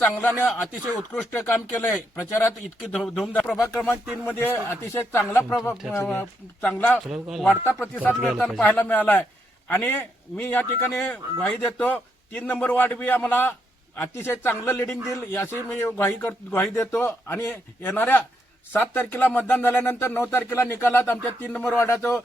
चांगल्याने अतिशय उत्कृष्ट काम केलंय. प्रचारात इतकी धुमधाम प्रभाग क्रमांक तीन मध्ये अतिशय चांगला प्रभाग अं, चांगला वाढता प्रतिसाद मिळताना पाहायला मिळालाय. आणि मी या ठिकाणी ग्वाही देतो तीन नंबर वार्ड बी आम्हाला अतिशय चांगलं लिडिंग देईल याची मी ग्वाही ग्वाही देतो. आणि येणाऱ्या सात तारखेला मतदान झाल्यानंतर नऊ तारखेला निकालात आमच्या तीन नंबर वार्डाचं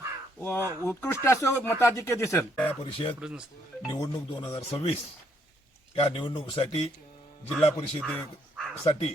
उत्कृष्ट असं मताधिक्य दिसेल. परिषद निवडणूक दोन हजार सव्वीस या निवडणुकीसाठी जिल्हा परिषदेसाठी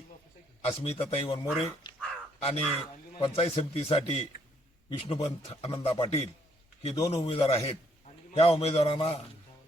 अस्मिताताई वनमोरे आणि पंचायत समितीसाठी विष्णुपंत आनंदा पाटील हे दोन उमेदवार आहेत. ह्या उमेदवारांना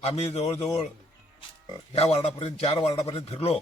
आम्ही जवळजवळ ह्या वार्डापर्यंत चार वार्डापर्यंत फिरलो.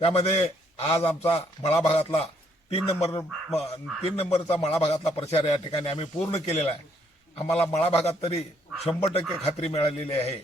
त्यामध्ये आज आमचा मळा भागातला तीन नंबर तीन नंबरचा मळा भागातला प्रचार या ठिकाणी आम्ही पूर्ण केलेला आहे. आम्हाला मळा भागात तरी शंभर टक्के खात्री मिळालेली आहे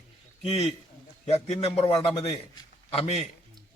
की या तीन नंबर वार्डामध्ये आम्ही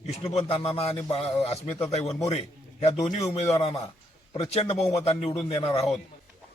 विष्णुपंत अण्णांना आणि बा- अस्मिताताई वनमोरे या दोन्ही उमेदवारांना प्रचंड बहुमतांनी निवडून देणार आहोत.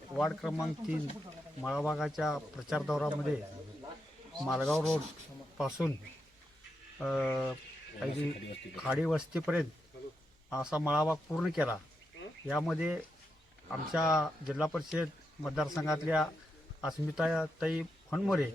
वार्ड क्रमांक तीन माळभागाच्या प्रचार दौऱ्यामध्ये मालगाव रोडपासून काही खाडी वस्तीपर्यंत असा मळाबाग पूर्ण केला. यामध्ये आमच्या जिल्हा परिषद मतदारसंघातल्या अस्मिताताई फनमोरे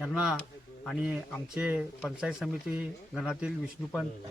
यांना आणि आमचे पंचायत समिती गणातील विष्णुपंत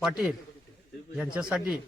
पाटील यांच्यासाठी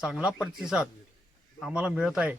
चांगला प्रतिसाद आम्हाला मिळत आहे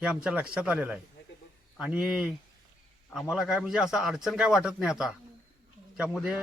हे आमच्या लक्षात आलेलं आहे. आणि आम्हाला काय म्हणजे असं अडचण काय वाटत नाही आता. त्यामध्ये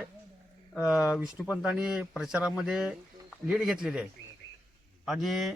विष्णुपंतांनी प्रचारामध्ये लीड घेतलेली आहे. आणि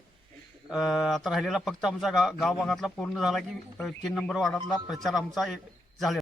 आता राहिलेला फक्त आमचा गा गाव भागातला पूर्ण झाला की तीन नंबर वार्डातला प्रचार आमचा एक